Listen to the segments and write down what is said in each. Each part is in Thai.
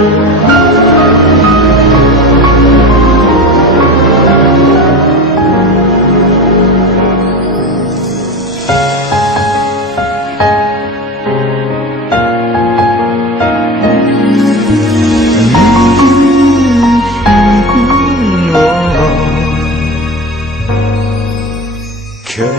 เค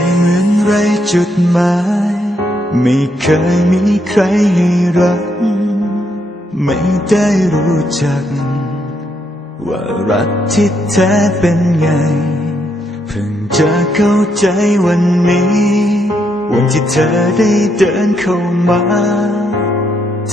ยเหมืนไรจุดหมาย ไม่เคยมีใครให้รัก ไม่ได้รู้จัก ว่ารักที่แท้เป็นไง เพิ่งจะเข้าใจวันนี้ วันที่เธอได้เดินเข้ามา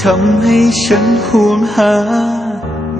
ทำให้ฉันห่วงหา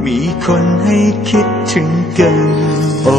มีคนให้คิดถึงกัน โอ้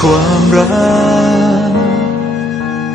ความรัก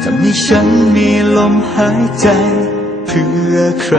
ทำให้ฉันมีลมหายใจเพื่อใคร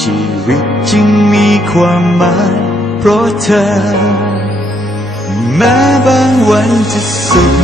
ชีวิตจึงมีความหมายเพราะเธอ แม้บางวันจะสุข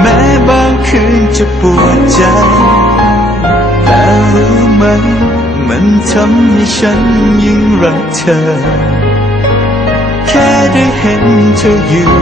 แม้บางคืนจะปวดใจ แต่รู้ไหมมันทำให้ฉันยิ่งรักเธอ แค่ได้เห็นเธออยู่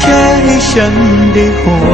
แค่ให้ฉันได้ห่ว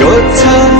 ก็ทำ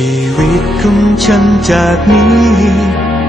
ชีวิตของฉันจากนี้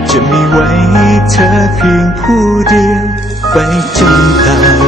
จะมีไว้ให้เธอเพียงผู้เดียวไปจนตาย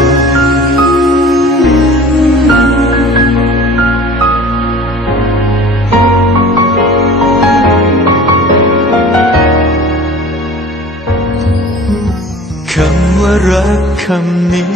คำว่ารักคำนี้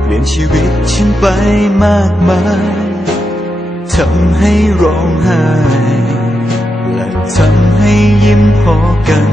เปลี่ยนชีวิตฉันไปมากมาย ทำให้ร้องไห้ และทำให้ยิ้มพอกัน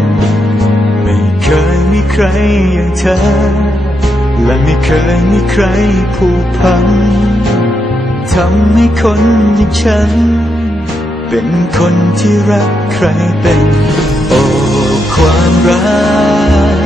ไม่เคยมีใครอย่างเธอ และไม่เคยมีใครผูกพันทำให้คนอย่างฉัน เป็นคนที่รักใครเป็น โอ้ความรัก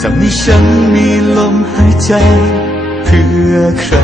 ทำให้ฉันมีลมหายใจ เพื่อใคร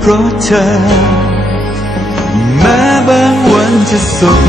เพราะเธอ แม้บางวันจะสุข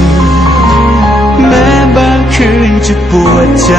แม้บางคืนจะปวดใจ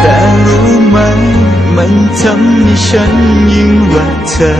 แต่รู้ไหมมันทำให้ฉันยิ่งรักเธอ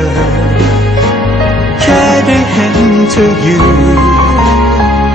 แค่ได้เห็นเธออยู่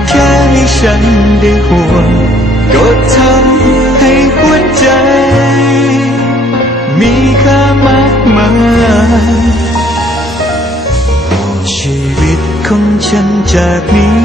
แค่ให้ฉันได้ห่วงก็ทำให้หัวใจ มีค่ามากมาย จากนี้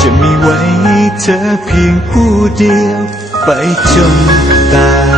จะมีไว้ให้เธอเพียงผู้เดียว ไปจนตาย